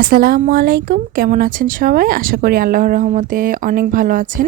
আসসালামু আলাইকুম, কেমন আছেন সবাই? আশা করি আল্লাহর রহমতে অনেক ভালো আছেন।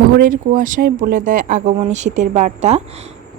ভোরের কুয়াশায় বলে দেয় আগমনী শীতের বার্তা।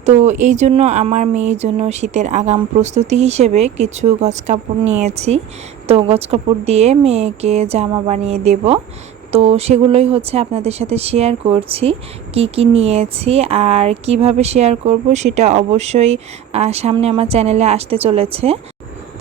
তো এই জন্য আমার মেয়ের জন্য শীতের আগাম প্রস্তুতি হিসেবে কিছু গছ কাপড় নিয়েছি। তো গছ কাপড় দিয়ে মেয়েকে জামা বানিয়ে দেব। তো সেগুলোই হচ্ছে আপনাদের সাথে শেয়ার করছি, কি কি নিয়েছি আর কীভাবে শেয়ার করব সেটা অবশ্যই সামনে আমার চ্যানেলে আসতে চলেছে।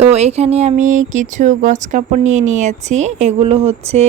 তো এখানে আমি কিছু গছ কাপড় নিয়ে নিয়েছি। এগুলো হচ্ছে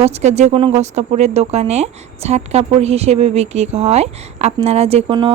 গছ যে কোনো গছ কাপড়ের দোকানে ছাট কাপড় হিসেবে বিক্রি হয়। আপনারা যে কোনো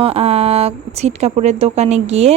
ছিট কাপড়ের দোকানে গিয়ে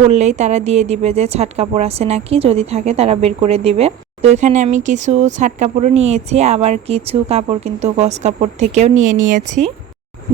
বললেই তারা দিয়ে দিবে যে ছাট কাপড় আছে নাকি, যদি থাকে তারা বের করে দিবে। তো এখানে আমি কিছু ছাট কাপড়ও নিয়েছি, আবার কিছু কাপড় কিন্তু গছ কাপড় থেকেও নিয়ে নিয়েছি।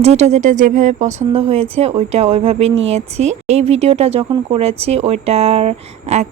যেটা যেটা যেভাবে পছন্দ হয়েছে, ওইটা ওইভাবে নিয়েছি। এই ভিডিওটা যখন করেছি, ওইটার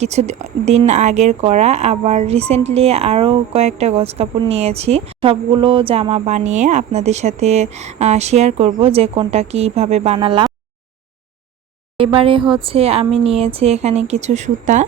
কিছু দিন আগের করা। আবার রিসেন্টলি আরও কয়েকটা গজ কাপড় নিয়েছি। সবগুলো জামা বানিয়ে আপনাদের সাথে শেয়ার করব যে কোনটা কীভাবে বানালাম। এবারে হচ্ছে আমি নিয়েছি এখানে কিছু সুতা।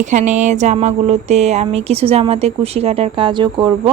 এখানে জামাগুলোতে আমি কিছু জামাতে কুশি কাটার কাজও করব।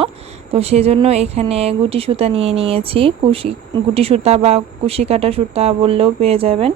তো সেজন্য এখানে গুটি সুতা নিয়ে নিয়েছি। কুশি গুটি সুতা বা কুশি কাটা সুতা বললেও পেয়ে যাবেন।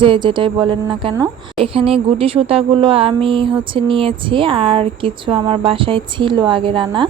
যে যেটাই বলেন না কেন, এখানে গুটি সুতাগুলো আমি হচ্ছে নিয়েছি আর কিছু আমার বাসায় ছিল আগের আনা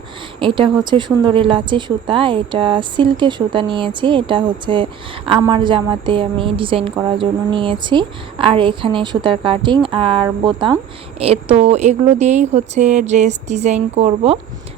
এটা হচ্ছে সুন্দরী লাচি সুতা, এটা সিল্কের সুতা নিয়েছি, এটা হচ্ছে আমার জামাতে আমি ডিজাইন করার জন্য নিয়েছি। আর এখানে সুতার কাটিং আর বোতাম, এ তো এগুলো দিয়েই হচ্ছে ড্রেস ডিজাইন করব।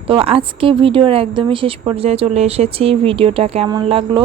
তো আজকে ভিডিওর একদমই শেষ পর্যায়ে চলে এসেছি, ভিডিওটা কেমন লাগল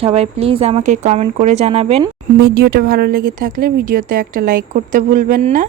সবাই প্লিজ আমাকে কমেন্ট করে জানাবেন। ভিডিওটা ভালো লেগে থাকলে ভিডিওতে একটা লাইক করতে ভুলবেন না।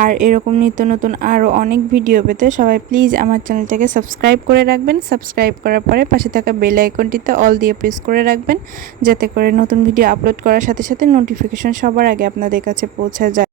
আর এরকম নিত্য নতুন আরও অনেক ভিডিও পেতে সবাই প্লিজ আমার চ্যানেলটাকে সাবস্ক্রাইব করে রাখবেন। সাবস্ক্রাইব করার পরে পাশে থাকা বেল আইকনটিতে অল দিয়ে প্রেস করে রাখবেন। যাতে করে নতুন ভিডিও আপলোড করার সাথে সাথে নোটিফিকেশন সবার আগে আপনাদের কাছে পৌঁছে যায়।